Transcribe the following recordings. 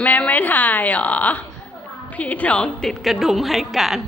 แม่ไม่ถ่ายเหรอ พี่น้องติดกระดุมให้กัน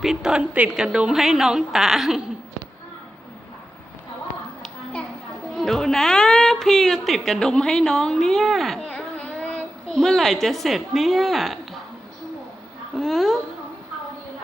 พี่ต้นติดกระดุมให้น้องตางดูนะ พี่ติดกระดุมให้น้องเนี่ย เมื่อไหร่จะเสร็จเนี่ยเออ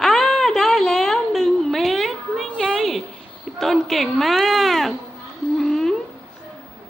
อ้าได้แล้วหนึ่งเมตรนี่ไง พี่ต้นเก่งมาก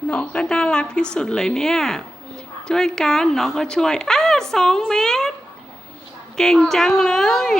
น้องก็น่ารักที่สุดเลยเนี่ย ช่วยกันน้องก็ช่วยอ้าสองเมตร เก่งจังเลย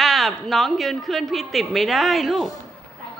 อ่าน้องยืนขึ้นพี่ติดไม่ได้ลูก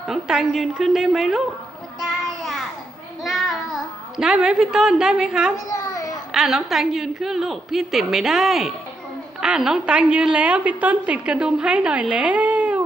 น้องตังยืนขึ้นได้ไหมลูก ได้อะหน้าเหรอได้ไหมพี่ต้นได้ไหมครับไม่ได้อะอ่าน้องตังยืนขึ้นลูกพี่ติดไม่ได้ อ่าน้องตังยืนแล้วพี่ต้นติดกระดุมให้หน่อยแล้ว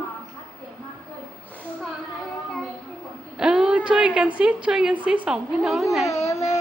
เออช่วยกันสิช่วยกันสิสองพี่น้องนะแม่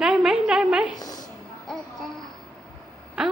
ได้ไหมได้ไหมเอ้า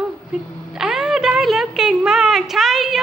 อ้าได้แล้วเก่งมาก ใช่โย